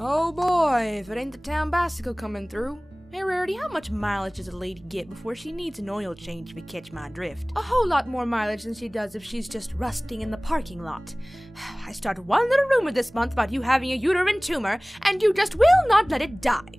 Oh boy, if it ain't the town bicycle coming through. Hey Rarity, how much mileage does a lady get before she needs an oil change if you catch my drift? A whole lot more mileage than she does if she's just rusting in the parking lot. I started one little rumor this month about you having a uterine tumor, and you just will not let it die.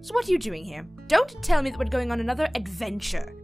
So what are you doing here? Don't tell me that we're going on another adventure.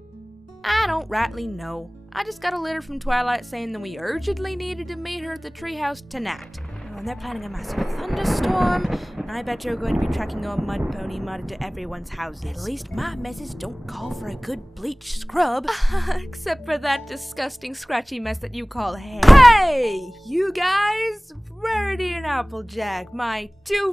I don't rightly know. I just got a letter from Twilight saying that we urgently needed to meet her at the treehouse tonight. And they're planning a massive thunderstorm, and I bet you're going to be tracking your mud pony mud to everyone's houses. At least my messes don't call for a good bleach scrub. Except for that disgusting scratchy mess that you call hair. Hey, you guys! Rarity and Applejack, my two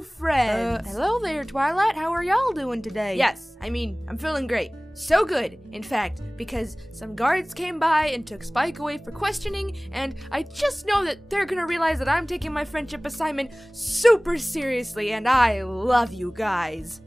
friends. Uh, hello there, Twilight. How are y'all doing today? Yes, I mean, I'm feeling great. So good, in fact, because some guards came by and took Spike away for questioning, and I just know that they're gonna realize that I'm taking my friendship assignment super seriously, and I love you guys.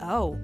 Oh.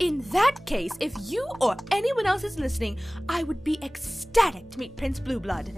In that case, if you or anyone else is listening, I would be ecstatic to meet Prince Blueblood.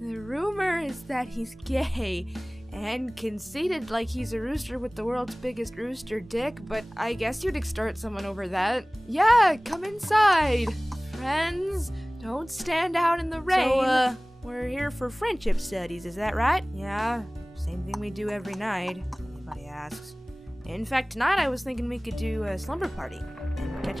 the rumor is that he's gay and conceited like he's a rooster with the world's biggest rooster dick, but I guess you'd extort someone over that. Yeah, come inside. Friends, don't stand out in the rain. So, uh, we're here for friendship studies, is that right? Yeah, same thing we do every night, anybody asks. In fact, tonight I was thinking we could do a slumber party and catch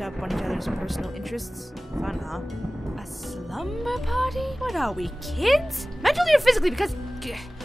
up on each other's personal interests. Fun, huh? A slumber party? What are we, kids? Mentally or physically, because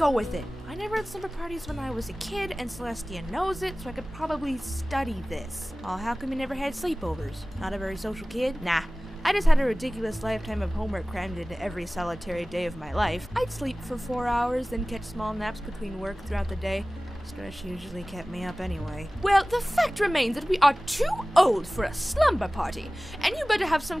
go with it. I never had slumber parties when I was a kid, and Celestia knows it, so I could probably study this. Oh, how come you never had sleepovers? Not a very social kid? Nah. I just had a ridiculous lifetime of homework crammed into every solitary day of my life. I'd sleep for four hours, then catch small naps between work throughout the day. Stress usually kept me up anyway. Well, the fact remains that we are too old for a slumber party, and you better have some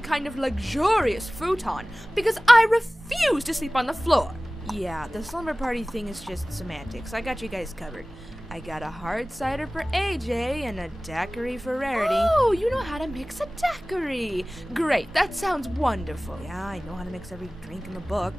kind of luxurious futon, because I refuse to sleep on the floor. Yeah, the slumber party thing is just semantics. I got you guys covered. I got a hard cider for AJ and a daiquiri for Rarity. Oh, you know how to mix a daiquiri. Great, that sounds wonderful. Yeah, I know how to mix every drink in the book.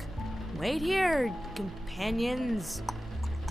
Wait here, companions.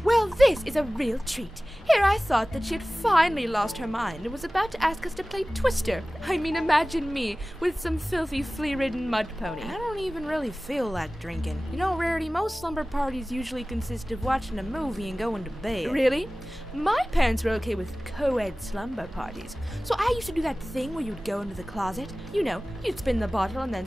Well, this is a real treat. Here I thought that she had finally lost her mind and was about to ask us to play Twister. I mean, imagine me with some filthy, flea-ridden mud pony. I don't even really feel like drinking. You know, Rarity, most slumber parties usually consist of watching a movie and going to bed. Really? My parents were okay with co-ed slumber parties. So I used to do that thing where you'd go into the closet. You know, you'd spin the bottle and then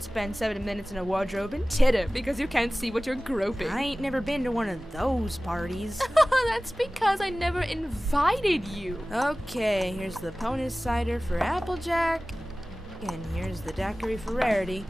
spend seven minutes in a wardrobe and titter because you can't see what you're groping. I ain't never been to one of those parties. That's because I never invited you. Okay, here's the Ponus cider for Applejack. And here's the daiquiri for Rarity.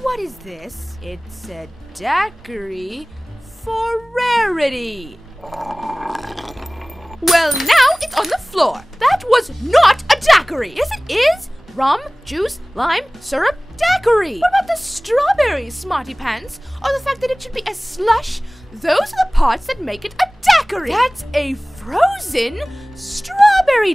What is this? It's a daiquiri for Rarity. Well, now it's on the floor. That was not a daiquiri. Yes, it is. Rum, juice, lime, syrup, daiquiri. What about the strawberries, smarty pants? Or the fact that it should be a slush? Those are the parts that make it a daiquiri. That's a frozen strawberry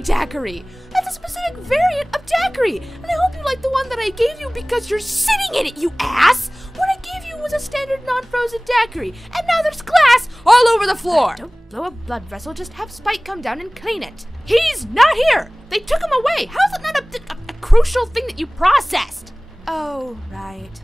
daiquiri. That's a specific variant of daiquiri. And I hope you like the one that I gave you because you're sitting in it, you ass. What I gave you was a standard non-frozen daiquiri. And now there's glass all over the floor. Don't blow a blood vessel. Just have Spike come down and clean it. He's not here. They took him away. How is it not a, a, a crucial thing that you processed? Oh, right.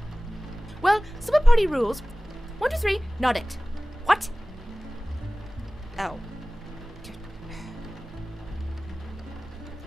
Well, slumber party rules. One, two, three, not it. Oh.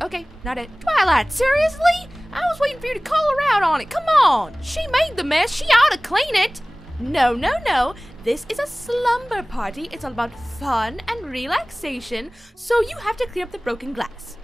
Okay, not it. Twilight, seriously? I was waiting for you to call her out on it. Come on. She made the mess. She ought to clean it. No, no, no. This is a slumber party. It's all about fun and relaxation, so you have to clean up the broken glass.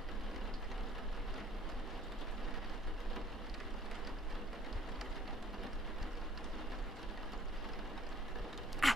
Ah.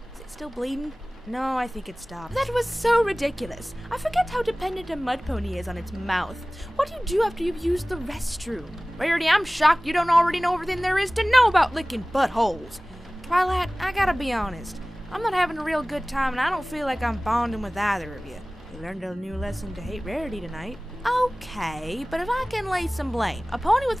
Is it still bleeding? No, I think it stopped. That was so ridiculous. I forget how dependent a mud pony is on its mouth. What do you do after you've used the restroom? Rarity, I'm shocked you don't already know everything there is to know about licking buttholes. Twilight, I gotta be honest. I'm not having a real good time and I don't feel like I'm bonding with either of you. You learned a new lesson to hate Rarity tonight. Okay, but if I can lay some blame, a pony with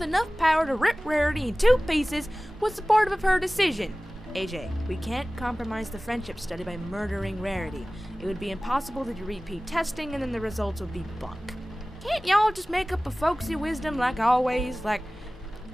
enough power to rip Rarity in two pieces was supportive of her decision. AJ, we can't compromise the friendship study by murdering Rarity. It would be impossible to repeat testing and then the results would be bunk. Can't y'all just make up a folksy wisdom like always? Like,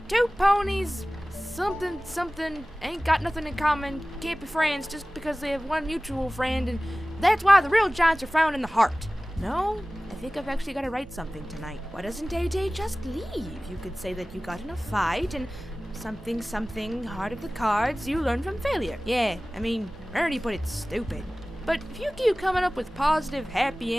two ponies, something, something, ain't got nothing in common, can't be friends just because they have one mutual friend, and that's why the real giants are found in the heart. No, I think I've actually got to write something tonight. Why doesn't AJ just leave? You could say that you got in a fight and something, something, heart of the cards, you learn from failure. Yeah, I mean, I already put it stupid. But if you keep coming up with positive, happy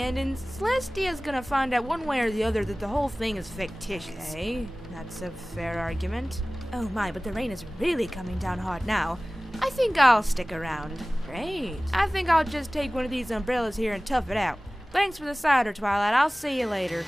endings, Celestia's gonna find out one way or the other that the whole thing is fictitious. Okay, eh? that's a fair argument. Oh my, but the rain is really coming down hard now. I think I'll stick around. Great. I think I'll just take one of these umbrellas here and tough it out. Thanks for the cider, Twilight. I'll see you later.